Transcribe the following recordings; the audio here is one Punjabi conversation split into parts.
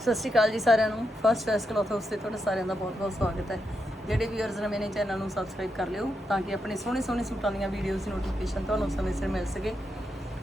ਸਤਿ ਸ਼੍ਰੀ ਅਕਾਲ ਜੀ ਸਾਰਿਆਂ ਨੂੰ। ਫਸਟ ਫੈਸ ਕਲੋਥ ਹਾਊਸ ਤੇ ਤੁਹਾਡਾ ਸਾਰਿਆਂ ਦਾ ਬਹੁਤ-ਬਹੁਤ ਸਵਾਗਤ ਹੈ। ਜਿਹੜੇ ਵੀਅਰਸ ਨੇ ਮੇਰੇ ਚੈਨਲ ਨੂੰ ਸਬਸਕ੍ਰਾਈਬ ਕਰ ਲਿਓ ਤਾਂ ਕਿ ਆਪਣੇ ਸੋਹਣੇ ਸੋਹਣੇ ਸੂਟਾਂ ਦੀਆਂ ਵੀਡੀਓਜ਼ ਦੀ ਨੋਟੀਫਿਕੇਸ਼ਨ ਤੁਹਾਨੂੰ ਸਮੇਂ ਸਿਰ ਮਿਲ ਸਕੇ।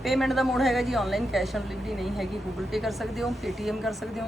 ਪੇਮੈਂਟ ਦਾ ਮੋਡ ਹੈਗਾ ਜੀ ਆਨਲਾਈਨ ਕੈਸ਼ ਔਨ ਡਿਲੀਵਰੀ ਨਹੀਂ ਹੈਗੀ ਗੂਗਲ ਪੇ ਕਰ ਸਕਦੇ ਹੋ ਪੇਟੀਐਮ ਕਰ ਸਕਦੇ ਹੋ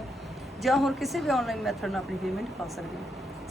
ਜਾਂ ਹੋਰ ਕਿਸੇ ਵੀ ਆਨਲਾਈਨ ਮੈਥਡ ਨਾਲ ਆਪਣੀ ਪੇਮੈਂਟ ਪਾ ਸਕਦੇ ਹੋ।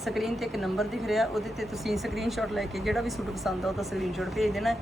ਸਕਰੀਨ ਤੇ ਇੱਕ ਨੰਬਰ ਦਿਖ ਰਿਹਾ, ਉਹਦੇ ਤੇ ਤੁਸੀਂ ਸਕਰੀਨਸ਼ਾਟ ਲੈ ਕੇ ਜਿਹੜਾ ਵੀ ਸੂਟ ਪਸੰਦ ਆ, ਉਹਦਾ ਸਕਰੀਨਸ਼ਾਟ ਭੇਜ ਦੇਣਾ।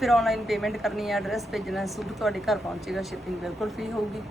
ਫਿਰ ਆਨਲਾਈਨ ਪੇਮੈਂਟ ਕਰਨੀ ਹੈ ਐਡਰੈਸ ਭੇਜਣਾ ਸੂਟ ਤੁਹਾਡੇ ਘਰ ਪਹੁੰਚੇਗਾ ਸ਼ਿਪਿੰਗ ਬਿਲਕੁਲ ਫ੍ਰੀ ਹੋਊਗੀ।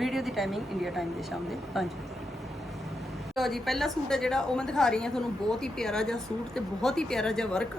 ਵੀਡੀਓ ਦੀ ਟਾਈਮਿੰਗ ਇੰਡੀਆ ਟਾਈਮ ਦੇ ਸ਼ਾਮ ਦੇ 5 ਵਜੇ। ਲੋ ਜੀ ਪਹਿਲਾ ਸੂਟ ਹੈ ਜਿਹੜਾ ਉਹ ਮੈਂ ਦਿਖਾ ਰਹੀ ਹਾਂ ਤੁਹਾਨੂੰ ਬਹੁਤ ਹੀ ਪਿਆਰਾ ਜਿਹਾ ਸੂਟ ਤੇ ਬਹੁਤ ਹੀ ਪਿਆਰਾ ਜਿਹਾ ਵਰਕ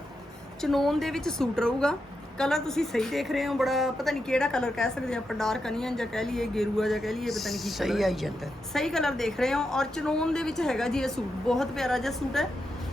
ਚਨੋਨ ਦੇ ਵਿੱਚ ਸੂਟ ਰਹੂਗਾ। ਕਲਰ ਤੁਸੀਂ ਸਹੀ ਦੇਖ ਰਹੇ ਹੋ ਬੜਾ ਪਤਾ ਨਹੀਂ ਕਿਹੜਾ ਕਲਰ ਕਹਿ ਸਕਦੇ ਆਪਾਂ ਡਾਰਕ ਅਨੀਅਨ ਜਾਂ ਕਹਿ ਲਈਏ ਗੇਰੂਆ ਜਾਂ ਕਹਿ ਲਈਏ ਪਤਾ ਨਹੀਂ ਕੀ ਸਹੀ ਆਈ ਜਾਂਦਾ। ਸਹੀ ਕਲਰ ਦੇਖ ਰਹੇ ਹੋ ਔਰ ਚਨੋਨ ਦੇ ਵਿੱਚ ਹੈਗਾ ਜੀ ਇਹ ਸੂਟ ਬਹੁਤ ਪਿਆਰਾ ਜਿਹਾ ਸੂਟ ਹੈ।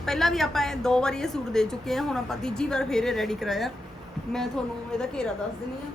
ਪਹਿਲਾਂ ਵੀ ਆਪਾਂ ਇਹ ਦੋ ਵਾਰੀ ਇਹ ਸੂਟ ਦੇ ਚੁੱਕੇ ਹਾਂ ਹੁਣ ਆਪਾਂ ਤੀਜੀ ਵਾਰ ਫੇਰ ਇਹ ਰੈਡੀ ਕਰਾਇਆ। ਮੈਂ ਤੁਹਾਨੂੰ ਇਹਦਾ ਘੇਰਾ ਦੱਸ ਦਿੰਨੀ ਆ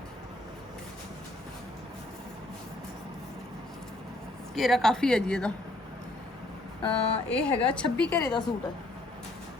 ਘੇਰਾ ਕਾਫੀ ਹੈ ਜੀ ਇਹਦਾ। ਇਹ ਹੈਗਾ 26 ਘੇਰੇ ਦਾ ਸੂਟ ਹੈ।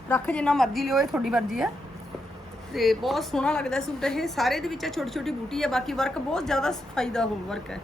ਰੱਖ ਜਿੰਨਾ ਮਰਜ਼ੀ ਲਿਓ ਇਹ ਤੁਹਾਡੀ ਮਰਜ਼ੀ ਹੈ। ਤੇ ਬਹੁਤ ਸੋਹਣਾ ਲੱਗਦਾ ਸੂਟ ਇਹ। ਸਾਰੇ ਦੇ ਵਿੱਚ ਛੋਟੀ ਛੋਟੀ ਬੂਟੀ ਹੈ ਬਾਕੀ ਵਰਕ ਬਹੁਤ ਜ਼ਿਆਦਾ ਸਫ਼ਾਈ ਦਾ ਹੋ ਵਰਕ ਹੈ।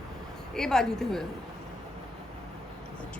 ਇਹ ਬਾਜੂ ਤੇ ਹੋਇਆ ਹੋਇਆ।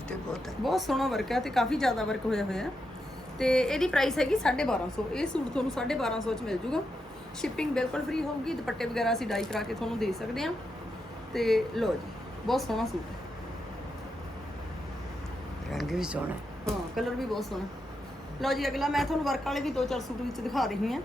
ਤੇ ਬਹੁਤ ਹੈ। ਬਹੁਤ ਸੋਹਣਾ ਵਰਕ ਹੈ ਤੇ ਕਾਫੀ ਜ਼ਿਆਦਾ ਵਰਕ ਹੋਇਆ ਹੋਇਆ ਹੈ। ਤੇ ਇਹਦੀ ਪ੍ਰਾਈਸ ਹੈਗੀ 1250 ਇਹ ਸੂਟ ਤੁਹਾਨੂੰ 1250 ਚ ਮਿਲ ਜੂਗਾ। ਸ਼ਿਪਿੰਗ ਬਿਲਕੁਲ ਫ੍ਰੀ ਹੋਊਗੀ ਦੁਪੱਟੇ ਵਗੈਰਾ ਅਸੀਂ ਡਾਈ ਕਰਾ ਕੇ ਤੁਹਾਨੂੰ ਦੇ ਸਕਦੇ ਹਾਂ। ਤੇ ਲੋ ਜੀ ਬਹੁਤ ਸੋਹਣਾ ਸੂਟ ਹੈ। ਰੰਗ ਵੀ ਸੋਹਣਾ ਹੈ। ਹਾਂ ਕਲਰ ਵੀ ਬਹੁਤ ਸੋਹਣਾ ਲਓ ਜੀ, ਅਗਲਾ ਮੈਂ ਤੁਹਾਨੂੰ ਵਰਕ ਵਾਲੇ ਵੀ ਦੋ ਚਾਰ ਸੂਟ ਵਿੱਚ ਦਿਖਾ ਰਹੀ ਹਾਂ।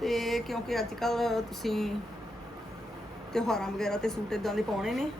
ਤੇ ਕਿਉਂਕਿ ਅੱਜ ਕੱਲ ਤੁਸੀਂ ਤਿਉਹਾਰਾਂ ਵਗੈਰਾ ਤੇ ਸੂਟ ਇਦਾਂ ਦੇ ਪਾਉਣੇ ਨੇ।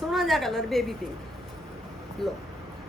ਸੋਹਣਾ ਜਿਹਾ ਕਲਰ ਬੇਬੀ ਪਿੰਕ ਲਓ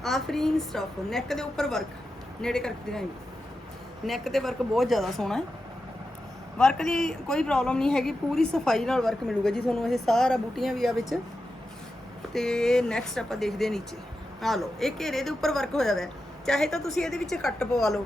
ਆਫਰੀਨ ਸਟਫ ਨੈਕ ਦੇ ਉੱਪਰ ਵਰਕ ਨੇੜੇ ਕਰਕੇ ਦਿਖਾਈ। ਨੈਕ ਤੇ ਵਰਕ ਬਹੁਤ ਜ਼ਿਆਦਾ ਸੋਹਣਾ ਹੈ। ਵਰਕ ਦੀ ਕੋਈ ਪ੍ਰੋਬਲਮ ਨਹੀਂ ਹੈਗੀ, ਪੂਰੀ ਸਫ਼ਾਈ ਨਾਲ ਵਰਕ ਮਿਲੂਗਾ ਜੀ ਤੁਹਾਨੂੰ, ਇਹ ਸਾਰਾ ਬੂਟੀਆਂ ਵੀ ਆ ਵਿੱਚ। ਤੇ ਨੈਕਸਟ ਆਪਾਂ ਦੇਖਦੇ ਹਾਂ ਨੀਚੇ। ਆ ਲਓ, ਇਹ ਘੇਰੇ ਦੇ ਉੱਪਰ ਵਰਕ ਹੋਇਆ ਹੋਇਆ ਹੈ। ਚਾਹੇ ਤਾਂ ਤੁਸੀਂ ਇਹਦੇ ਵਿੱਚ ਕੱਟ ਪਵਾ ਲਓ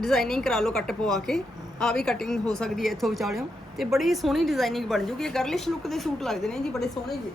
ਡਿਜ਼ਾਈਨਿੰਗ ਕਰਾ ਲਓ ਕੱਟ ਪਵਾ ਕੇ, ਆ ਵੀ ਕਟਿੰਗ ਹੋ ਸਕਦੀ ਹੈ ਇੱਥੋਂ ਵਿਚਾਲਿਓ। ਤੇ ਬੜੀ ਸੋਹਣੀ ਡਿਜ਼ਾਈਨਿੰਗ ਬਣ ਜੂਗੀ, ਇਹ ਗਰਲਿਸ਼ ਲੁੱਕ ਦੇ ਸੂਟ ਲੱਗਦੇ ਨੇ ਜੀ, ਬੜੇ ਸੋਹਣੇ ਜੀ।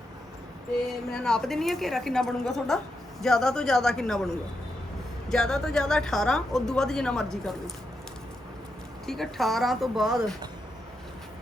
ਤੇ ਮੈਂ ਨਾਪ ਦਿੰਨੀ ਆ ਘੇਰਾ ਕਿੰਨਾ ਬਣੂਗਾ ਤੁਹਾਡਾ? ਜ਼ਿਆਦਾ ਤੋਂ ਜ਼ਿਆਦਾ ਕਿੰਨਾ ਬਣੂਗਾ? ਜ਼ਿਆਦਾ ਤੋਂ ਜ਼ਿਆਦਾ 18 ਉਦੋਂ ਬਾਅਦ ਜਿੰਨਾ ਮਰਜ਼ੀ ਕਰ ਲਓ। ਠੀਕ ਹੈ 18 ਤੋਂ ਬਾਅਦ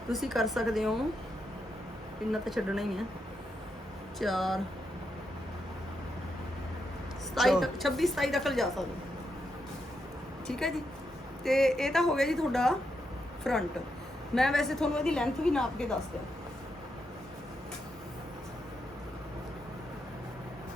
ਤੁਸੀਂ ਕਰ ਸਕਦੇ ਹੋ, ਇੰਨਾ ਤਾਂ ਛੱਡਣਾ ਹੀ ਹੈ। 4 27 ਤੱਕ 26 27 ਤੱਕ ਜਾ ਸਕਦੇ। ਠੀਕ ਹੈ ਜੀ? ਤੇ ਇਹ ਤਾਂ ਹੋ ਗਿਆ ਜੀ ਤੁਹਾਡਾ ਫਰੰਟ ਮੈਂ ਵੈਸੇ ਤੁਹਾਨੂੰ ਇਹਦੀ ਲੈਂਥ ਵੀ ਨਾਪ ਕੇ ਦੱਸ ਦਿਆਂ।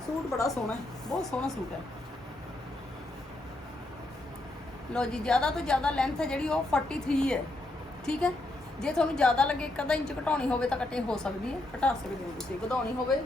ਸੂਟ ਬੜਾ ਸੋਹਣਾ ਹੈ ਬਹੁਤ ਸੋਹਣਾ ਸੂਟ ਹੈ। ਲੋ ਜੀ ਜ਼ਿਆਦਾ ਤੋਂ ਜ਼ਿਆਦਾ ਲੈਂਥ ਹੈ ਜਿਹੜੀ ਉਹ 43 ਹੈ। ਠੀਕ ਹੈ? ਜੇ ਤੁਹਾਨੂੰ ਜ਼ਿਆਦਾ ਲੱਗੇ ਇੱਕ ਅੱਧਾ ਇੰਚ ਘਟਾਉਣੀ ਹੋਵੇ ਤਾਂ ਕਟਿੰਗ ਹੋ ਸਕਦੀ ਹੈ ਘਟਾ ਸਕਦੇ ਹੋ ਤੁਸੀਂ। ਵਧਾਉਣੀ ਹੋਵੇ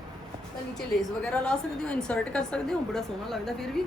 ਤਾਂ ਨੀਚੇ ਲੇਸ ਵਗੈਰਾ ਲਾ ਸਕਦੇ ਹੋ ਇਨਸਰਟ ਕਰ ਸਕਦੇ ਹੋ ਬੜਾ ਸੋਹਣਾ ਲੱਗਦਾ ਫਿਰ ਵੀ।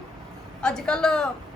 ਅੱਜ ਕੱਲ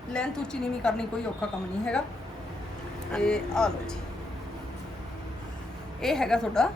ਲੈਂਥ ਉੱਚੀ ਨੀਵੀਂ ਕਰਨੀ ਕੋਈ ਔਖਾ ਕੰਮ ਨਹੀਂ ਹੈਗਾ। ਤੇ ਆ ਲਓ ਜੀ। ਇਹ ਹੈਗਾ ਤੁਹਾਡਾ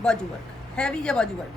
ਬਾਜੂ ਵਰਕ ਹੈਵੀ ਜਿਹਾ ਬਾਜੂ ਵਰਕ।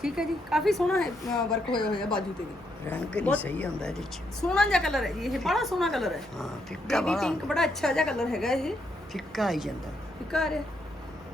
ਠੀਕ ਹੈ ਜੀ ਕਾਫੀ ਸੋਹਣਾ ਹੈ ਵਰਕ ਹੋਇਆ ਹੋਇਆ ਬਾਜੂ ਤੇ ਵੀ। ਰੰਗ ਨਹੀਂ ਸਹੀ ਹੁੰਦਾ ਇਹਦੇ ਚ। ਸੋਹਣਾ ਜਿਹਾ ਕਲਰ ਹੈ ਜੀ ਇਹ ਬੜਾ ਸੋਹਣਾ ਕਲਰ ਹੈ। ਹਾਂ ਫਿੱਕਾ ਬੇਬੀ ਵਾਲਾ। ਪਿੰਕ ਬੜਾ ਅੱਛਾ ਜਿਹਾ ਕਲਰ ਹੈਗਾ ਇਹ। ਫਿੱਕਾ ਆਈ ਜਾਂਦਾ। ਠੀਕ ਆ ਰਿਹਾ।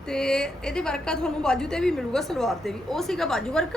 ਤੇ ਇਹਦੇ ਵਰਕ ਆ ਤੁਹਾਨੂੰ ਬਾਜੂ ਤੇ ਵੀ ਮਿਲੂਗਾ ਸਲਵਾਰ ਤੇ ਵੀ। ਉਹ ਸੀਗਾ ਬਾਜੂ ਵਰਕ।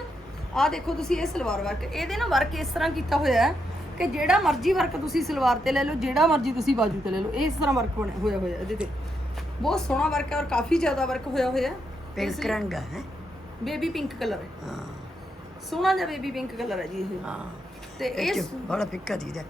ਆਹ ਦੇਖੋ ਤੁਸੀਂ ਇਹ ਸਲਵਾਰ ਵਰਕ। ਇਹਦੇ ਨਾਲ ਵਰਕ ਇਸ ਤਰ੍ਹਾਂ ਕੀਤਾ ਹੋਇਆ ਹੈ ਕਿ ਜਿਹੜਾ ਮਰਜ਼ੀ ਵਰਕ ਤੁਸੀਂ ਸਲਵਾਰ ਤੇ ਲੈ ਲਓ ਜਿਹੜਾ ਮਰਜ਼ੀ ਤੁਸੀਂ ਬਾਜੂ ਤੇ ਲੈ ਲਓ ਇਸ ਤਰ੍ਹਾਂ ਵਰਕ ਬਣਿਆ ਹੋਇਆ ਹੋਇਆ ਇਹਦੇ ਤੇ। ਬਹੁਤ ਸੋਹਣਾ ਵਰਕ ਹੈ ਔਰ ਕਾਫੀ ਜ਼ਿਆਦਾ ਵਰਕ ਹੋਇਆ ਹੋਇਆ ਪਿੰਕ ਰੰਗ ਹੈ? ਬੇਬੀ ਪਿੰਕ ਕਲਰ ਹੈ। ਹਾਂ। ਸੋਹਣਾ ਜਿਹਾ ਬੇਬੀ ਪਿੰਕ ਕਲਰ ਹੈ ਜੀ ਇਹ। ਹਾਂ। ਤੇ ਇਹ ਬੜਾ ਫਿੱਕਾ ਦੀਦਾ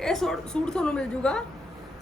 ਇਹ ਸੂਟ ਤੁਹਾਨੂੰ ਮਿਲ ਜੂਗਾ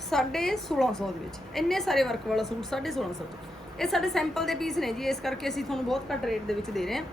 1650 ਦੇ ਵਿੱਚ। ਇੰਨੇ ਸਾਰੇ ਵਰਕ ਵਾਲਾ ਸੂਟ 1650 ਚ ਇਹ ਸਾਡੇ ਸੈਂਪਲ ਦੇ ਪੀਸ ਨੇ ਜੀ, ਇਸ ਕਰਕੇ ਅਸੀਂ ਤੁਹਾਨੂੰ ਬਹੁਤ ਘੱਟ ਰੇਟ ਦੇ ਵਿੱਚ ਦੇ ਰਹੇ ਹਾਂ।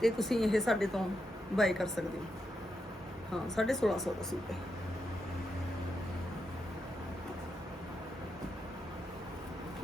ਤੇ ਤੁਸੀਂ ਇਹ ਸਾਡੇ ਤੋਂ ਬਾਈ ਕਰ ਸਕਦੇ ਹੋ। ਹਾਂ 1650 ਦਾ ਸੂਟ ਹੈ।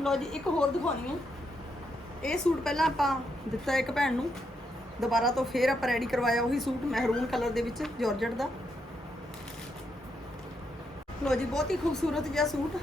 ਲੋ ਜੀ, ਇੱਕ ਹੋਰ ਦਿਖਾਉਣੀ ਹੈ। ਇਹ ਸੂਟ ਪਹਿਲਾਂ ਆਪਾਂ ਦਿੱਤਾ ਇੱਕ ਭੈਣ ਨੂੰ। ਦੁਬਾਰਾ ਤੋਂ ਫੇਰ ਆਪਾਂ ਰੈਡੀ ਕਰਵਾਇਆ ਉਹੀ ਸੂਟ ਮਹਿਰੂਨ ਕਲਰ ਦੇ ਵਿੱਚ ਜਾਰਜਟ ਦਾ। ਲੋ ਜੀ, ਬਹੁਤ ਹੀ ਖੂਬਸੂਰਤ ਜਿਹਾ ਸੂਟ।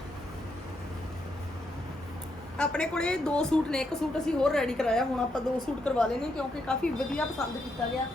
ਆਪਣੇ ਕੋਲੇ ਦੋ ਸੂਟ ਨੇ, ਇੱਕ ਸੂਟ ਅਸੀਂ ਹੋਰ ਰੈਡੀ ਕਰਾਇਆ, ਹੁਣ ਆਪਾਂ ਦੋ ਸੂਟ ਕਰਵਾ ਲਏ ਨੇ ਕਿਉਂਕਿ ਕਾਫੀ ਵਧੀਆ ਪਸੰਦ ਕੀਤਾ ਗਿਆ।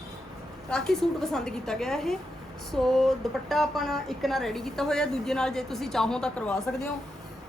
ਕਾਫੀ ਸੂਟ ਪਸੰਦ ਕੀਤਾ ਗਿਆ ਇਹ। ਸੋ ਦੁਪੱਟਾ ਆਪਾਂ ਨਾ ਇੱਕ ਨਾਲ ਰੈਡੀ ਕੀਤਾ ਹੋਇਆ, ਦੂਜੇ ਨਾਲ ਜੇ ਤੁਸੀਂ ਚਾਹੋ ਤਾਂ ਕਰਵਾ ਸਕਦੇ ਹੋ।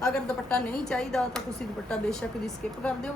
ਅਗਰ ਦੁਪੱਟਾ ਨਹੀਂ ਚਾਹੀਦਾ ਤਾਂ ਤੁਸੀਂ ਦੁਪੱਟਾ ਬੇਸ਼ੱਕ ਦੀ ਸਕਿਪ ਕਰ ਦਿਓ।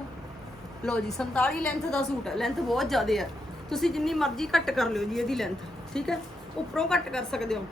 ਲਓ ਜੀ 47 ਲੈਂਥ ਦਾ ਸੂਟ ਹੈ ਲੈਂਥ ਬਹੁਤ ਜ਼ਿਆਦਾ ਹੈ। ਤੁਸੀਂ ਜਿੰਨੀ ਮਰਜ਼ੀ ਘੱਟ ਕਰ ਲਿਓ ਜੀ ਇਹਦੀ ਲੈਂਥ ਠੀਕ ਹੈ? ਉੱਪਰੋਂ ਘੱਟ ਕਰ ਸਕਦੇ ਹੋ।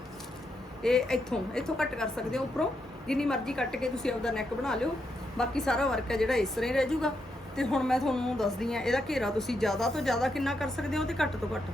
ਇਹ ਇੱਥੋਂ ਇੱਥੋਂ ਘੱਟ ਕਰ ਸਕਦੇ ਹੋ ਉੱਪਰੋਂ। ਜਿੰਨੀ ਮਰਜ਼ੀ ਕੱਟ ਕੇ ਤੁਸੀਂ ਆਪਦਾ ਨੈਕ ਬਣਾ ਲਿਓ। ਬਾਕੀ ਸਾਰਾ ਵਰਕ ਹੈ ਜਿਹੜਾ ਇਸ ਤਰ੍ਹਾਂ ਹੀ ਰਹਿ ਜਾਊਗਾ। ਤੇ ਹੁਣ ਮੈਂ ਤੁਹਾਨੂੰ ਦੱਸਦੀ ਆ ਇਹਦਾ ਘੇਰਾ ਤੁਸੀਂ ਜ਼ਿਆਦਾ ਤੋਂ ਜ਼ਿਆਦਾ ਕਿੰਨਾ ਕਰ ਸਕਦੇ ਹੋ ਤੇ ਘੱਟ ਤੋਂ ਘੱਟ।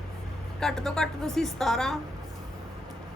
ਘੱਟ ਤੋਂ ਘੱਟ ਤੁਸੀਂ 17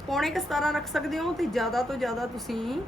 ਪੌਣੇ ਕੁ 17 ਰੱਖ ਸਕਦੇ ਹੋ ਤੇ ਜ਼ਿਆਦਾ ਤੋਂ ਜ਼ਿਆਦਾ ਤੁਸੀਂ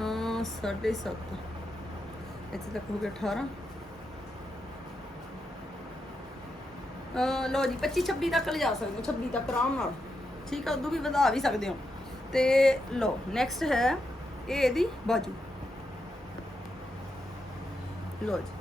ਅ ਸਾਢੇ ਸੱਤ। ਇੱਥੇ ਤੱਕ ਹੋ ਗਿਆ 18 ਅ ਲੋ ਜੀ 25 26 ਤੱਕ ਲਿਜਾ ਸਕਦੇ ਹੋ 26 ਤੱਕ ਆਰਾਮ ਨਾਲ। ਠੀਕ ਆ, ਉਦੋਂ ਵੀ ਵਧਾ ਵੀ ਸਕਦੇ ਹੋ। ਤੇ ਲੋ ਨੈਕਸਟ ਹੈ ਇਹ ਇਹਦੀ ਬਾਜੂ। ਲੋ ਜੀ,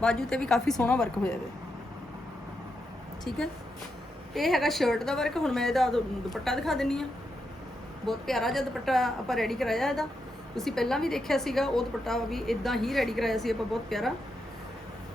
ਬਾਜੂ ਤੇ ਵੀ ਕਾਫੀ ਸੋਹਣਾ ਵਰਕ ਹੋਇਆ ਹੈ ਠੀਕ ਹੈ? ਇਹ ਹੈਗਾ ਸ਼ਰਟ ਦਾ ਵਰਕ ਹੁਣ ਮੈਂ ਇਹਦਾ ਦੁ- ਦੁਪੱਟਾ ਦਿਖਾ ਦਿੰਨੀ ਆ ਬਹੁਤ ਪਿਆਰਾ ਜਿਹਾ ਦੁਪੱਟਾ ਆਪਾਂ ਰੈਡੀ ਕਰਾਇਆ ਇਹਦਾ। ਤੁਸੀਂ ਪਹਿਲਾਂ ਵੀ ਦੇਖਿਆ ਸੀਗਾ, ਉਹ ਦੁਪੱਟਾ ਵੀ ਇਦਾਂ ਹੀ ਰੈਡੀ ਕਰਾਇਆ ਸੀ ਆਪਾਂ, ਬਹੁਤ ਪਿਆਰਾ।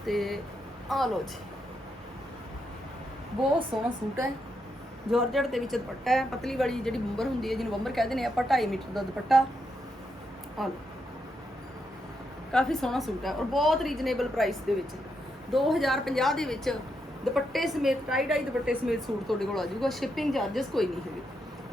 ਤੇ ਆ ਲੋ ਜੀ। ਬਹੁਤ ਸੋਹਣਾ ਸੂਟ ਹੈ। ਜਾਰਜਟ ਦੇ ਵਿੱਚ ਦੁਪੱਟਾ ਹੈ, ਪਤਲੀ ਵਾਲੀ ਜਿਹੜੀ ਬੰਬਰ ਹੁੰਦੀ ਹੈ, ਜਿਹਨੂੰ ਬੰਬਰ ਕਹਿੰਦੇ ਨੇ, ਆਪਾਂ 2.5 ਮੀਟਰ ਦਾ ਦੁਪੱਟਾ। ਆ ਲਓ। ਕਾਫੀ ਸੋਹਣਾ ਸੂਟ ਹੈ ਔਰ ਬਹੁਤ ਰੀਜਨੇਬਲ ਪ੍ਰਾਈਸ ਦੇ ਵਿੱਚ। 2050 ਦੇ ਵਿੱਚ ਦੁਪੱਟੇ ਸਮੇਤ ਟਾਈ ਡਾਈ ਦੁਪੱਟੇ ਸਮੇਤ ਸੂਟ ਤੁਹਾਡੇ ਕੋਲ ਆ ਜਾਊਗਾ ਸ਼ਿਪਿੰਗ ਚਾਰजेस ਕੋਈ ਨਹੀਂ ਹੈਗੇ।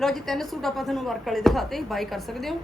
ਲਓ ਜੀ, ਤਿੰਨ ਸੂਟ ਆਪਾਂ ਤੁਹਾਨੂੰ ਵਰਕ ਵਾਲੇ ਦਿਖਾਤੇ ਬਾਈ ਕਰ ਸਕਦੇ ਹੋ।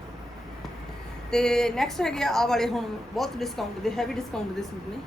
ਤੇ ਨੈਕਸਟ ਹੈਗੇ ਆ, ਆਹ ਵਾਲੇ ਹੁਣ ਬਹੁਤ ਡਿਸਕਾਊਂਟ ਦੇ ਹੈਵੀ ਡਿਸਕਾਊਂਟ ਦੇ ਸੂਟ ਨੇ।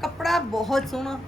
ਕੱਪੜਾ ਬਹੁਤ ਸੋਹਣਾ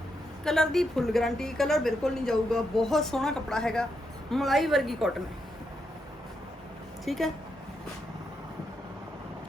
ਕਲਰ ਦੀ ਫੁੱਲ ਗਾਰੰਟੀ ਕਲਰ ਬਿਲਕੁਲ ਨਹੀਂ ਜਾਊਗਾ ਬਹੁਤ ਸੋਹਣਾ ਕੱਪੜਾ ਹੈਗਾ ਮਲਾਈ ਵਰਗੀ ਕਾਟਨ ਹੈ। ਠੀਕ ਹੈ?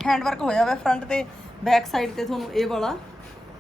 ਹੈਂਡ ਵਰਕ ਹੋਇਆ ਹੋਇਆ ਫਰੰਟ ਤੇ ਬੈਕ ਸਾਈਡ ਤੇ ਤੁਹਾਨੂੰ ਇਹ ਵਾਲਾ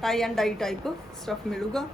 tie and dye type stuff ਮਿਲੂਗਾ।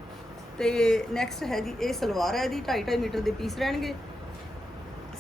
ਤੇ ਨੈਕਸਟ ਹੈ ਜੀ ਇਹ ਸਲਵਾਰ ਹੈ ਇਹਦੀ 2.5 ਮੀਟਰ ਦੇ ਪੀਸ ਰਹਿਣਗੇ।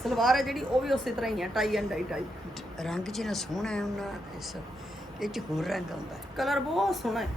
ਸਲਵਾਰ ਹੈ ਜਿਹੜੀ ਉਹ ਵੀ ਉਸੇ ਤਰ੍ਹਾਂ ਹੀ ਹੈ ਟਾਈ ਐਂਡ ਡਾਈ ਟਾਈਪ ਰੰਗ ਜਿਹੜਾ ਸੋਹਣਾ ਹੈ ਉਹਨਾਂ ਇਸ ਇਹ ਚ ਹੋਰ ਰੰਗ ਆਉਂਦਾ ਹੈ। ਕਲਰ ਬਹੁਤ ਸੋਹਣਾ ਹੈ।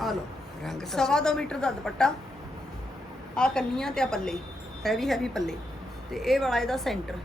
ਆ ਲਓ। ਰੰਗ ਤਾਂ ਸਵਾ ਦੋ ਮੀਟਰ ਦਾ ਦੁਪੱਟਾ। ਆ ਕੰਨੀਆਂ ਤੇ ਆ ਪੱਲੇ ਹੈਵੀ ਹੈਵੀ ਪੱਲੇ। ਤੇ ਇਹ ਵਾਲਾ ਇਹਦਾ ਸੈਂਟਰ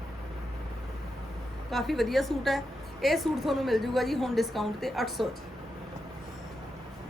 ਕਾਫੀ ਵਧੀਆ ਸੂਟ ਹੈ। ਇਹ ਸੂਟ ਤੁਹਾਨੂੰ ਮਿਲ ਜੂਗਾ ਜੀ ਹੁਣ ਡਿਸਕਾਊਂਟ ਤੇ 800 ਚ।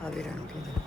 ਆਵੇ ਰੰਗ ਇਹਦਾ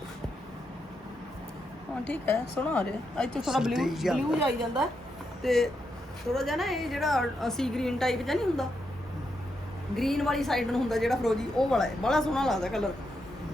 ਹਾਂ ਠੀਕ ਹੈ ਸੋਹਣਾ ਆ ਰਿਹਾ। ਅੱਜ ਤੋਂ ਥੋੜਾ ਬਲੂ ਬਲੂ ਜਾਈ ਜਾਂਦਾ। ਤੇ ਥੋੜਾ ਜਿਹਾ ਨਾ ਇਹ ਜਿਹੜਾ ਸੀ ਗ੍ਰੀਨ ਟਾਈਪ ਜਿਹਾ ਨਹੀਂ ਹੁੰਦਾ? ਗ੍ਰੀਨ ਵਾਲੀ ਸਾਈਡ ਨੂੰ ਹੁੰਦਾ ਜਿਹੜਾ ਫਰੋਜੀ ਉਹ ਵਾਲਾ ਹੈ। ਬੜਾ ਸੋਹਣਾ ਲੱਗਦਾ ਕਲਰ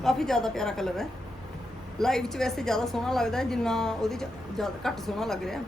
ਕਾਫੀ ਜ਼ਿਆਦਾ ਪਿਆਰਾ ਕਲਰ ਹੈ। ਲਾਈਵ 'ਚ ਵੈਸੇ ਜ਼ਿਆਦਾ ਸੋਹਣਾ ਲੱਗਦਾ ਜਿੰਨਾ ਉਹਦੇ 'ਚ ਜ਼ਿਆਦਾ ਘੱਟ ਸੋਹਣਾ ਲੱਗ ਰਿਹਾ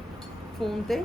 ਫੋਨ ਤੇ।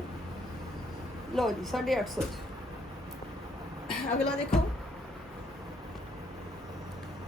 ਲਓ ਜੀ 850 ਚ। ਅਗਲਾ ਦੇਖੋ।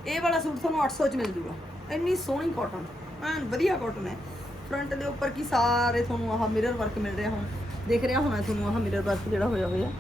ਇਹ ਵਾਲਾ ਸੂਟ ਤੁਹਾਨੂੰ 800 ਚ ਮਿਲ ਜੂਗਾ। ਇੰਨੀ ਸੋਹਣੀ ਕਾਟਨ ਐਨ ਵਧੀਆ ਕਾਟਨ ਹੈ। ਫਰੰਟ ਦੇ ਉੱਪਰ ਕੀ ਸਾਰੇ ਤੁਹਾਨੂੰ ਆਹ ਮਿਰਰ ਵਰਕ ਮਿਲ ਰਿਹਾ ਹੁਣ। ਦੇਖ ਰਿਹਾ ਹੋਣਾ ਤੁਹਾਨੂੰ ਆਹ ਮਿਰਰ ਵਰਕ ਜਿਹੜਾ ਹੋਇਆ ਹੋਇਆ।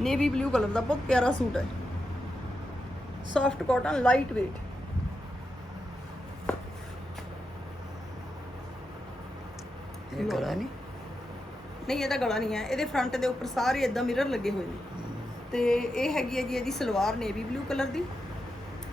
ਨੇਵੀ ਬਲੂ ਕਲਰ ਦਾ ਬਹੁਤ ਪਿਆਰਾ ਸੂਟ ਹੈ। ਸੌਫਟ ਕਾਟਨ ਲਾਈਟ weight ਇਹ ਗਲਾ ਨਹੀਂ। ਨਹੀਂ ਇਹਦਾ ਗਲਾ ਨਹੀਂ ਹੈ। ਇਹਦੇ ਫਰੰਟ ਦੇ ਉੱਪਰ ਸਾਰੇ ਇਦਾਂ ਮਿਰਰ ਲੱਗੇ ਹੋਏ ਨੇ। ਤੇ ਇਹ ਹੈਗੀ ਹੈ ਜੀ ਇਹਦੀ ਸਲਵਾਰ ਨੇਵੀ ਬਲੂ ਕਲਰ ਦੀ।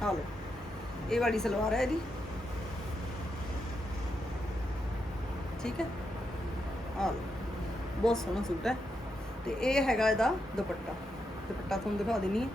ਆ ਲਓ ਇਹ ਵਾਲੀ ਸਲਵਾਰ ਹੈ ਇਹਦੀ। ਠੀਕ ਹੈ? ਆ ਲਓ ਬਹੁਤ ਸੋਹਣਾ ਸੂਟ ਹੈ। ਤੇ ਇਹ ਹੈਗਾ ਇਹਦਾ ਦੁਪੱਟਾ। ਦੁਪੱਟਾ ਤੁਹਾਨੂੰ ਦਿਖਾ ਦਿੰਨੀ ਹੈ।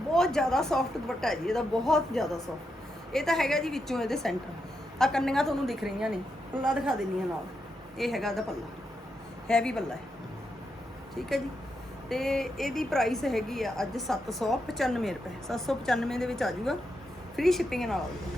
ਬਹੁਤ ਜ਼ਿਆਦਾ ਸੌਫਟ ਦੁਪੱਟਾ ਹੈ ਜੀ ਇਹਦਾ ਬਹੁਤ ਜ਼ਿਆਦਾ ਸੌਫਟ ਇਹ ਤਾਂ ਹੈਗਾ ਜੀ ਵਿੱਚੋਂ ਇਹਦੇ ਸੈਂਟਰ ਆ ਕੰਨੀਆਂ ਤੁਹਾਨੂੰ ਦਿਖ ਰਹੀਆਂ ਨੇ। ਪੱਲਾ ਦਿਖਾ ਦਿੰਨੀ ਆ ਨਾਲ। ਇਹ ਹੈਗਾ ਇਹਦਾ ਪੱਲਾ। ਹੈਵੀ ਪੱਲਾ ਹੈ। ਠੀਕ ਹੈ ਜੀ। ਤੇ ਇਹਦੀ ਪ੍ਰਾਈਸ ਹੈਗੀ ਆ ਅੱਜ 795 ਰੁਪਏ। 795 ਦੇ ਵਿੱਚ ਆ ਜਾਊਗਾ। ਫ੍ਰੀ ਸ਼ਿਪਿੰਗ ਨਾਲ ਆਊਗਾ।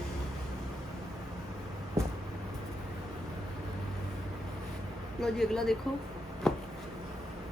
ਲੋ ਜੀ, ਅਗਲਾ ਦੇਖੋ।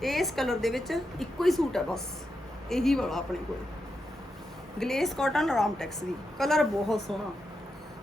ਇਸ ਕਲਰ ਦੇ ਵਿੱਚ ਇੱਕੋ ਹੀ ਸੂਟ ਹੈ ਬਸ। ਇਹੀ ਵਾਲਾ ਆਪਣੇ ਕੋਲ। ਗਲੇਸ ਕਾਟਨ ਰਾਮਟੈਕਸ ਦੀ। ਕਲਰ ਬਹੁਤ ਸੋਹਣਾ।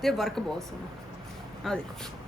ਤੇ ਵਰਕ ਬਹੁਤ ਸੋਹਣਾ। ਆ ਦੇਖੋ।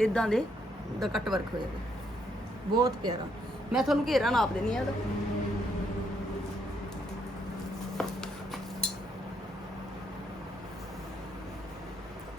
ਇਦਾਂ ਦੇ ਦਾ ਕੱਟ ਵਰਕ ਹੋਇਆ ਬਹੁਤ ਪਿਆਰਾ। ਮੈਂ ਤੁਹਾਨੂੰ ਘੇਰਾ ਨਾਪ ਦੇਣੀ ਆ ਇਹਦਾ।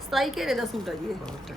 ਸਤਾਈ ਘੇਰੇ ਦਾ ਸੂਟ ਆ ਜੀ ਇਹ।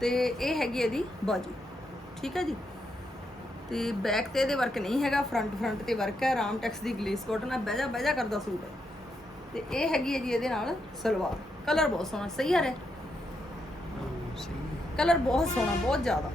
ਤੇ ਇਹ ਹੈਗੀ ਇਹਦੀ ਬਾਜੂ। ਠੀਕ ਹੈ ਜੀ? ਤੇ ਬੈਕ ਤੇ ਇਹਦੇ ਵਰਕ ਨਹੀਂ ਹੈਗਾ ਫਰੰਟ ਫਰੰਟ ਤੇ ਵਰਕ ਹੈ ਰਾਮ ਟੈਕਸ ਦੀ ਗਲੇਸ ਕਾਟਨ ਹੈ ਬਹਿਜਾ ਬਹਿਜਾ ਕਰਦਾ ਸੂਟ। ਹੈ ਤੇ ਇਹ ਹੈਗੀ ਹੈ ਜੀ ਇਹਦੇ ਨਾਲ ਸਲਵਾਰ। ਕਲਰ ਬਹੁਤ ਸੋਹਣਾ ਸਹੀ ਆ ਰਿਹਾ। ਕਲਰ ਬਹੁਤ ਸੋਹਣਾ ਬਹੁਤ ਜ਼ਿਆਦਾ।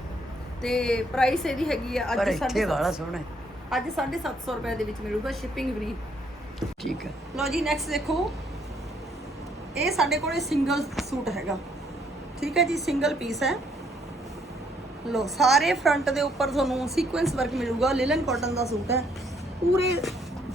ਤੇ ਪ੍ਰਾਈਸ ਇਹਦੀ ਹੈਗੀ ਆ ਪਰ ਅੱਜ ਇੱਥੇ ਸਾਢੇ ਵਾਲਾ ਸੋਹਣਾ ਹੈ। ਅੱਜ 750 ਰੁਪਏ ਦੇ ਵਿੱਚ ਮਿਲੂਗਾ ਸ਼ਿਪਿੰਗ ਫ੍ਰੀ ਠੀਕ ਹੈ। ਲਓ ਜੀ ਨੈਕਸਟ ਦੇਖੋ। ਇਹ ਸਾਡੇ ਕੋਲੇ ਸਿੰਗਲ ਸੂਟ ਹੈਗਾ। ਠੀਕ ਹੈ ਜੀ ਸਿੰਗਲ ਪੀਸ ਹੈ। ਲੋ ਸਾਰੇ ਫਰੰਟ ਦੇ ਉੱਪਰ ਤੁਹਾਨੂੰ ਸੀਕੁਐਂਸ ਵਰਕ ਮਿਲੂਗਾ। ਲਿਲਨ ਕਾਟਨ ਦਾ ਸੂਟ ਹੈ। ਪੂਰੇ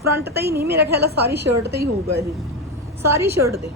ਫਰੰਟ ਤੇ ਹੀ ਨਹੀਂ ਮੇਰਾ ਖਿਆਲ ਹੈ ਸਾਰੀ ਸ਼ਰਟ ਤੇ ਹੀ ਹੋਊਗਾ ਇਹ। ਸਾਰੀ ਸ਼ਰਟ ਤੇ।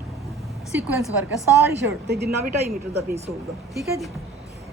ਸੀਕੁਐਂਸ ਵਰਕ ਹੈ ਸਾਰੀ ਸ਼ਰਟ ਤੇ ਜਿੰਨਾ ਵੀ 2.5 ਮੀਟਰ ਦਾ ਪੀਸ ਹੋਊਗਾ ਠੀਕ ਹੈ ਜੀ?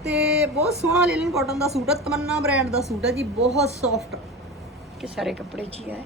ਤੇ ਬਹੁਤ ਸੋਹਣਾ ਲਿਲਨ ਕਾਟਨ ਦਾ ਸੂਟ ਹੈ ਤਮੰਨਾ ਬ੍ਰਾਂਡ ਦਾ ਸੂਟ ਹੈ ਜੀ ਬਹੁਤ ਸੌਫਟ ਕਿ ਸਾਰੇ ਕੱਪੜੇ 'ਚ ਹੀ ਹੈ।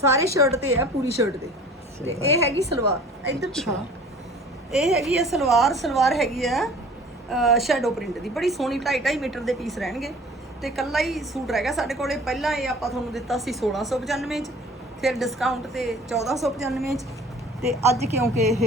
ਸਾਰੇ ਸ਼ਰਟ ਤੇ ਆ ਪੂਰੀ ਸ਼ਰਟ ਤੇ। ਤੇ ਇਹ ਹੈਗੀ ਸਲਵਾਰ ਇੱਧਰ ਦਿਖਾ। ਇਹ ਹੈਗੀ ਆ ਸਲਵਾਰ ਸਲਵਾਰ ਹੈਗੀ ਆ ਸ਼ੈਡੋ ਪ੍ਰਿੰਟ ਦੀ। ਬੜੀ ਸੋਹਣੀ 2.5 ਮੀਟਰ ਦੇ ਪੀਸ ਰਹਿਣਗੇ। ਤੇ ਕੱਲਾ ਹੀ ਸੂਟ ਰਹਿ ਗਿਆ ਸਾਡੇ ਕੋਲੇ। ਪਹਿਲਾਂ ਇਹ ਆਪਾਂ ਤੁਹਾਨੂੰ ਦਿੱਤਾ ਸੀ 1695 ਚ ਫਿਰ ਡਿਸਕਾਊਂਟ ਤੇ 1495 ਚ। ਤੇ ਅੱਜ ਕਿਉਂਕਿ ਇਹ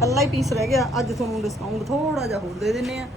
ਕੱਲਾ ਹੀ ਪੀਸ ਰਹਿ ਗਿਆ। ਅੱਜ ਤੁਹਾਨੂੰ ਡਿਸਕਾਊਂਟ ਥੋੜਾ ਜਿਹਾ ਹੋਰ ਦੇ ਦਿੰਨੇ ਆ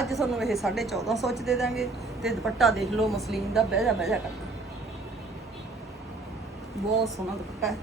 ਅੱਜ ਤੁਹਾਨੂੰ ਇਹ 1450 ਚ ਦੇ ਦਾਂਗੇ ਤੇ ਦੁਪੱਟਾ ਦੇਖ ਲਓ, ਮਸਲੀਨ ਦਾ ਬਹਿ ਜਾ ਬਹਿ ਜਾ ਕਰ। ਬਹੁਤ ਸੋਹਣਾ ਦੁਪੱਟਾ ਹੈ।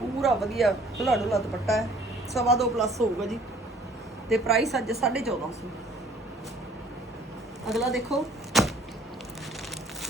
ਪੂਰਾ ਵਧੀਆ ਢੁਲਾ ਢੁਲਾ ਦੁਪੱਟਾ ਹੈ। ਸਵਾ ਦੋ ਪਲੱਸ ਹੋਊਗਾ ਜੀ। ਤੇ ਪ੍ਰਾਈਸ ਅੱਜ 1450 ਅਗਲਾ ਦੇਖੋ।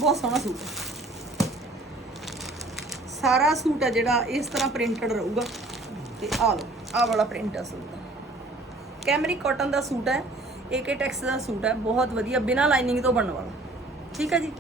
ਬਹੁਤ ਸੋਹਣਾ ਸੂਟ ਹੈ। ਸਾਰਾ ਸੂਟ ਹੈ ਜਿਹੜਾ ਇਸ ਤਰ੍ਹਾਂ ਪ੍ਰਿੰਟਡ ਰਹੂਗਾ। ਤੇ ਆ ਲਓ। ਆ ਵਾਲਾ ਪ੍ਰਿੰਟ ਹੈ ਸੂਟ ਦਾ। ਕੈਮਰੀ ਕਾਟਨ ਦਾ ਸੂਟ ਹੈ ਏਕੇ ਟੈਕਸ ਦਾ ਸੂਟ ਹੈ, ਬਹੁਤ ਵਧੀਆ, ਬਿਨਾਂ ਲਾਈਨਿੰਗ ਤੋਂ ਬਣਨ ਵਾਲਾ। ਠੀਕ ਹੈ ਜੀ?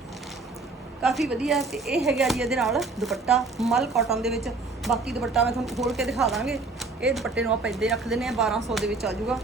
ਕਾਫੀ ਵਧੀਆ ਤੇ ਇਹ ਹੈਗਾ ਜੀ ਇਹਦੇ ਨਾਲ ਦੁਪੱਟਾ, ਮਲ ਕਾਟਨ ਦੇ ਵਿੱਚ। ਬਾਕੀ ਦੁਪੱਟਾ ਮੈਂ ਤੁਹਾਨੂੰ ਖੋਲ ਕੇ ਦਿਖਾ ਦਾਂਗੇ। ਇਹ ਦੁਪੱਟੇ ਨੂੰ ਆਪਾਂ ਇੱਦਾਂ ਹੀ ਰੱਖ ਦਿੰਦੇ ਆ 1200 ਦੇ ਵਿੱਚ ਆ ਜਾਊਗਾ।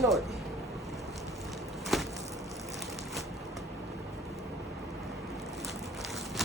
ਲੋ ਜੀ।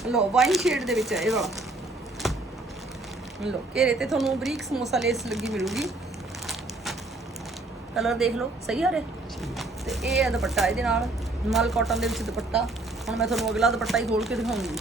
ਲੋ ਵਾਈਨ ਸ਼ੇਡ ਦੇ ਵਿੱਚ ਹੈ ਇਹ ਵਾਲਾ। ਲੋ ਘੇਰੇ ਤੇ ਤੁਹਾਨੂੰ ਬਰੀਕ ਸਮੋਸਾ ਲੇਸ ਲੱਗੀ ਮਿਲੂਗੀ। ਕਲਰ ਦੇਖ ਲਓ, ਸਹੀ ਆ ਰਿਹਾ? ਤੇ ਇਹ ਹੈ ਦੁਪੱਟਾ ਇਹਦੇ ਨਾਲ ਮਲ ਕਾਟਨ ਦੇ ਵਿੱਚ ਦੁਪੱਟਾ। ਹੁਣ ਮੈਂ ਤੁਹਾਨੂੰ ਅਗਲਾ ਦੁਪੱਟਾ ਹੀ ਖੋਲ ਕੇ ਦਿਖਾਉਂਗੀ।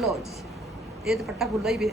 ਲੋ ਜੀ, ਇਹ ਦੁਪੱਟਾ ਖੁੱਲਾ ਹੀ ਪਿਆ।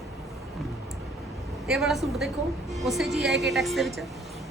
ਇਹ ਵਾਲਾ ਸੂਟ ਦੇਖੋ, ਉਸੇ ਜੀ ਹੈ ਕਿ ਟੈਕਸ ਦੇ ਵਿੱਚ।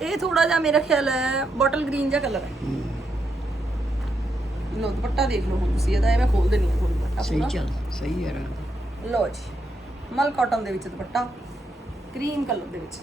ਇਹ ਥੋੜਾ ਜਿਹਾ ਮੇਰਾ ਖਿਆਲ ਹੈ, ਬੋਟਲ ਗ੍ਰੀਨ ਜਿਹਾ ਕਲਰ ਹੈ। ਲੋ ਦੁਪੱਟਾ ਦੇਖ ਲਓ ਹੁਣ ਤੁਸੀਂ, ਇਹਦਾ ਇਹ ਮੈਂ ਖੋਲ ਦੇਣੀ ਹੈ ਤੁਹਾਨੂੰ ਸਹੀ ਚੱਲ ਸਹੀ ਹੈ ਰੰਗ ਲੋ ਜੀ ਮਲ ਕਾਟਨ ਦੇ ਵਿੱਚ ਦੁਪੱਟਾ ਕਰੀਮ ਕਲਰ ਦੇ ਵਿੱਚ।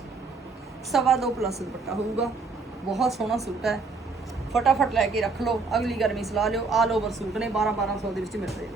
ਸਵਾ ਦੋ ਪਲੱਸ ਦੁਪੱਟਾ ਹੋਊਗਾ। ਬਹੁਤ ਸੋਹਣਾ ਸੂਟ ਹੈ। ਫਟਾਫਟ ਲੈ ਕੇ ਰੱਖ ਲਓ ਅਗਲੀ ਗਰਮੀ ਸਲਾ ਲਿਓ। ਆਲ ਓਵਰ ਸੂਟ ਨੇ 12 1200 ਦੇ ਵਿੱਚ ਮਿਲਦੇ ਨੇ।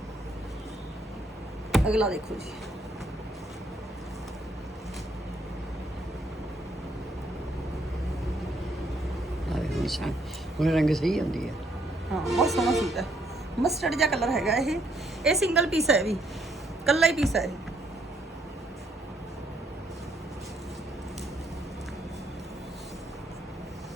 ਅਗਲਾ ਦੇਖੋ ਜੀ। ਆਵੇ ਹੁਣ ਸਾਂ ਹੁਣ ਰੰਗ ਸਹੀ ਹੁੰਦੀ ਹੈ ਹਾਂ ਬਹੁਤ ਸੋਹਣਾ ਸੂਟ ਹੈ। ਮਸਟਰਡ ਜਿਹਾ ਕਲਰ ਹੈਗਾ ਇਹ। ਇਹ ਸਿੰਗਲ ਪੀਸ ਹੈ ਵੀ। ਕੱਲਾ ਹੀ ਪੀਸ ਹੈ ਇਹ।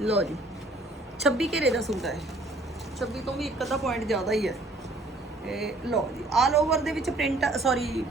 ਲੋ ਜੀ। 26 ਘੇਰੇ ਦਾ ਸੂਟ ਹੈ ਇਹ। 26 ਤੋਂ ਵੀ ਇੱਕ ਅੱਧਾ ਪੁਆਇੰਟ ਜ਼ਿਆਦਾ ਹੀ ਹੈ। ਇਹ ਲੋ ਜੀ ਆਲ ਓਵਰ ਦੇ ਵਿੱਚ ਪ੍ਰਿੰਟ ਸੌਰੀ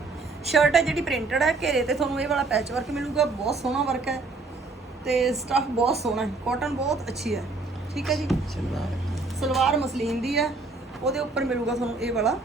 ਸ਼ਰਟ ਹੈ ਜਿਹੜੀ ਪ੍ਰਿੰਟਡ ਹੈ, ਘੇਰੇ ਤੇ ਤੁਹਾਨੂੰ ਇਹ ਵਾਲਾ ਪੈਚ ਵਰਕ ਮਿਲੂਗਾ। ਬਹੁਤ ਸੋਹਣਾ ਵਰਕ ਹੈ। ਤੇ ਸਟਫ ਬਹੁਤ ਸੋਹਣਾ ਹੈ। ਕਾਟਨ ਬਹੁਤ ਅੱਛੀ ਹੈ। ਠੀਕ ਹੈ ਜੀ? ਸਲਵਾਰ ਮਸਲੀਨ ਦੀ ਹੈ ਉਹਦੇ ਉੱਪਰ ਮਿਲੂਗਾ ਤੁਹਾਨੂੰ ਇਹ ਵਾਲਾ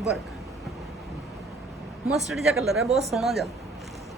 ਵਰਕ ਮਸਟਰਡ ਜਿਹਾ ਕਲਰ ਹੈ ਬਹੁਤ ਸੋਹਣਾ ਜਿਹਾ।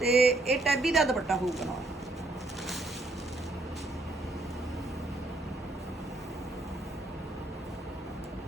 ਤੇ ਇਹ ਟੈਬੀ ਦਾ ਦੁਪੱਟਾ ਹੋਊਗਾ ਨਾਲ।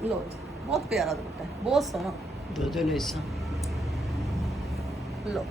ਲੋ ਬਹੁਤ ਪਿਆਰਾ ਦੁਪੱਟਾ ਹੈ ਬਹੁਤ ਸੋਹਣਾ। ਦੋ ਦੋ ਲੇਸਾਂ। ਲੋ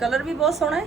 ਕਲਰ ਵੀ ਬਹੁਤ ਸੋਹਣਾ ਹੈ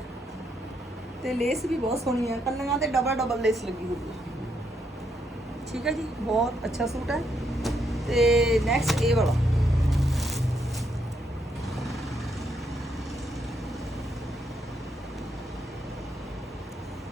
ਤੇ ਲੇਸ ਵੀ ਬਹੁਤ ਸੋਹਣੀ ਹੈ ਕੰਨਾਂ ਤੇ ਡਬਲ ਡਬਲ ਲੇਸ ਲੱਗੀ ਹੋਈ ਹੈ। ਠੀਕ ਹੈ ਜੀ, ਬਹੁਤ ਅੱਛਾ ਸੂਟ ਹੈ। ਤੇ ਨੈਕਸਟ ਇਹ ਵਾਲਾ।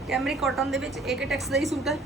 ਕੈਮਰੀ ਕਾਟਨ ਦੇ ਵਿੱਚ ਇੱਕ ਟੈਕਸ ਦਾ ਹੀ ਸੂਟ ਹੈ।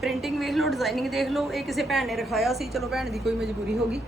ਪ੍ਰਿੰਟਿੰਗ ਵੇਖ ਲਓ ਡਿਜ਼ਾਈਨਿੰਗ ਦੇਖ ਲਓ, ਇਹ ਕਿਸੇ ਭੈਣ ਨੇ ਰਖਾਇਆ ਸੀ, ਚਲੋ ਭੈਣ ਦੀ ਕੋਈ ਮਜਬੂਰੀ ਹੋ ਗਈ।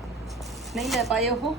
ਨਹੀਂ ਲੈ ਪਾਏ ਉਹ।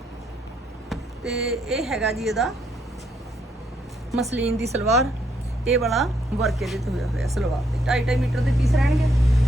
ਤੇ ਇਹ ਹੈਗਾ ਜੀ ਇਹਦਾ ਮਸਲੀਨ ਦੀ ਸਲਵਾਰ। ਇਹ ਵਾਲਾ ਵਰਕ ਇਹਦੇ ਤੇ ਹੋਇਆ ਹੋਇਆ ਸਲਵਾਰ ਤੇ। 2.5 ਮੀਟਰ ਦੇ ਪੀਸ ਰਹਿਣਗੇ।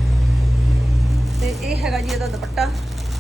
ਤੇ ਇਹ ਹੈਗਾ ਜੀ ਇਹਦਾ ਦੁਪੱਟਾ।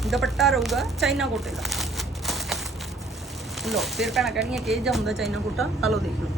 ਦੁਪੱਟਾ ਰਹੂਗਾ ਚਾਈਨਾ ਕੋਟੇ ਦਾ। ਲੋ ਫਿਰ ਭੈਣਾਂ ਕਹਿਣੀਆਂ ਕਿ ਇਹ ਜਾਂ ਹੁੰਦਾ ਚਾਈਨਾ ਕੋਟਾ। ਆ ਲਓ ਦੇਖ ਲਓ।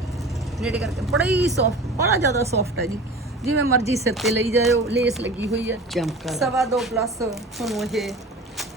ਨੇੜੇ ਕਰਕੇ ਬੜਾ ਹੀ ਸੌਫਟ ਬੜਾ ਜ਼ਿਆਦਾ ਸੌਫਟ ਹੈ ਜੀ। ਜਿਵੇਂ ਮਰਜ਼ੀ ਸਿਰ ਤੇ ਲਈ ਜਾਇਓ ਲੇਸ ਲੱਗੀ ਹੋਈ ਹੈ। ਚਮਕਾ ਸਵਾ ਦੋ ਪਲੱਸ ਤੁਹਾਨੂੰ ਇਹ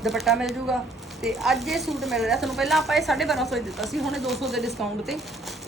ਦੁਪੱਟਾ ਮਿਲ ਜੂਗਾ। ਤੇ ਅੱਜ ਇਹ ਸੂਟ ਮਿਲ ਰਿਹਾ ਤੁਹਾਨੂੰ ਪਹਿਲਾਂ ਆਪਾਂ ਇਹ 1250 ਹੀ ਦਿੱਤਾ ਸੀ ਹੁਣ ਇਹ 200 ਦੇ ਡਿਸਕਾਊਂਟ ਤੇ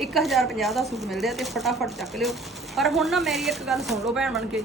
1050 ਦਾ ਸੂਟ ਮਿਲ ਰਿਹਾ ਤੇ ਫਟਾਫਟ ਚੱਕ ਲਿਓ। ਪਰ ਹੁਣ ਨਾ ਮੇਰੀ ਇੱਕ ਗੱਲ ਸੁਣ ਲਓ ਭੈਣ ਬਣ ਕੇ।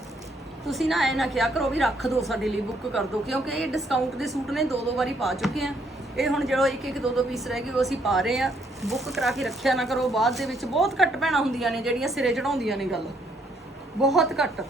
ਤੁਸੀਂ ਨਾ ਐ ਨਾ ਕਿਹਾ ਕਰੋ ਵੀ ਰੱਖ ਦਿਓ ਸਾਡੇ ਲਈ ਬੁੱਕ ਕਰ ਦਿਓ ਕਿਉਂਕਿ ਇਹ ਡਿਸਕਾਊਂਟ ਦੇ ਸੂਟ ਨੇ ਦੋ ਦੋ ਵਾਰੀ ਪਾ ਚੁੱਕੇ ਆ। ਇਹ ਹੁਣ ਜਿਹੜਾ ਇੱਕ ਇੱਕ ਦੋ ਦੋ ਪੀਸ ਰਹਿ ਗਏ, ਉਹ ਅਸੀਂ ਪਾ ਰਹੇ ਆ। ਬੁੱਕ ਕਰਾ ਕੇ ਰੱਖਿਆ ਨਾ ਕਰੋ, ਬਾਅਦ ਦੇ ਵਿੱਚ ਬਹੁਤ ਘੱਟ ਭੈਣਾਂ ਹੁੰਦੀਆਂ ਨੇ, ਜਿਹੜੀਆਂ ਸਿਰੇ ਚੜਾਉਂਦੀਆਂ ਨੇ ਗੱਲ। ਬਹੁਤ ਘੱਟ।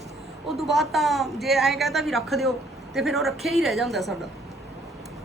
ਉਦੋਂ ਬਾਅਦ ਤਾਂ ਜੇ ਐਂ ਕਹਤਾ ਵੀ ਰੱਖ ਦਿਓ, ਤੇ ਫਿਰ ਉਹ ਰੱਖਿਆ ਹੀ ਰਹਿ ਜਾਂਦਾ ਸਾਡਾ।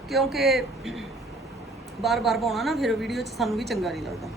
ਕਿਉਂਕਿ ਬਾਰ-ਬਾਰ ਪਾਉਣਾ ਨਾ, ਫਿਰ ਵੀਡੀਓ 'ਚ ਸਾਨੂੰ ਵੀ ਚੰਗਾ ਨਹੀਂ ਲੱਗਦਾ।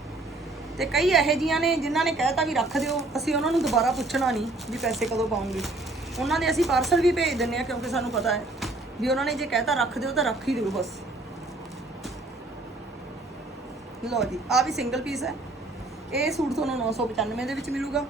ਤੇ ਕਈ ਇਹੋ ਜੀਆਂ ਨੇ, ਜਿਨ੍ਹਾਂ ਨੇ ਕਹਿਤਾ ਵੀ ਰੱਖ ਦਿਓ, ਅਸੀਂ ਉਹਨਾਂ ਨੂੰ ਦੁਬਾਰਾ ਪੁੱਛਣਾ ਨਹੀਂ ਵੀ ਪੈਸੇ ਕਦੋਂ ਪਾਉਂਗੇ ਉਹਨਾਂ ਦੇ ਅਸੀਂ ਪਾਰਸਲ ਵੀ ਭੇਜ ਦਿੰਨੇ ਆ ਕਿਉਂਕਿ ਸਾਨੂੰ ਪਤਾ ਹੈ ਵੀ ਉਹਨਾਂ ਨੇ ਜੇ ਕਹਿਤਾ ਰੱਖ ਦਿਓ ਤਾਂ ਰੱਖ ਹੀ ਦਿਓ ਬਸ। ਲਓ ਜੀ ਆ ਵੀ ਸਿੰਗਲ ਪੀਸ ਹੈ। ਇਹ ਸੂਟ ਤੁਹਾਨੂੰ 995 ਦੇ ਵਿੱਚ ਮਿਲੂਗਾ।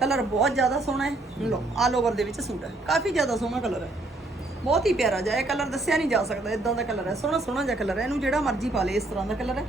ਕਲਰ ਬਹੁਤ ਜ਼ਿਆਦਾ ਸੋਹਣਾ ਹੈ। ਲੋ ਆਲ ਓਵਰ ਦੇ ਵਿੱਚ ਸੂਟ ਹੈ। ਕਾਫੀ ਜ਼ਿਆਦਾ ਸੋਹਣਾ ਕਲਰ ਹੈ। ਬਹੁਤ ਹੀ ਪਿਆਰਾ ਜਿਹਾ ਇਹ ਕਲਰ ਦੱਸਿਆ ਨਹੀਂ ਜਾ ਸਕਦਾ ਇਦਾਂ ਦਾ ਕਲਰ ਹੈ। ਸੋਹਣਾ ਸੋਹਣਾ ਜਿਹਾ ਕਲਰ ਹੈ। ਇਹਨੂੰ ਜਿਹੜਾ ਮਰਜ਼ੀ ਪਾ ਲੇ, ਇਸ ਤਰ੍ਹਾਂ ਦਾ ਕਲਰ ਹੈ।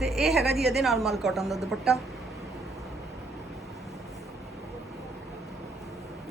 ਤੇ ਇਹ ਹੈਗਾ ਜੀ ਇਹਦੇ ਨਾਲ ਮਲ ਕਾਟਨ ਦਾ ਦੁਪੱਟਾ।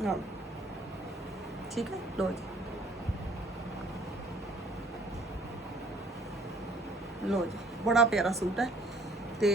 ਨਾਲ ਠੀਕ ਹੈ? ਲੋ ਜੀ। ਲੋ ਜੀ, ਬੜਾ ਪਿਆਰਾ ਸੂਟ ਹੈ ਤੇ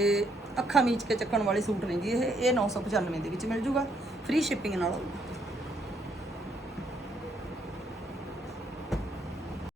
ਅੱਖਾਂ ਮੀਚ ਕੇ ਚੱਕਣ ਵਾਲੇ ਸੂਟ ਨੇ ਜੀ ਇਹ ਇਹ 995 ਦੇ ਵਿੱਚ ਮਿਲ ਜੂਗਾ। ਫ੍ਰੀ ਸ਼ਿਪਿੰਗ ਨਾਲ ਆਊਗਾ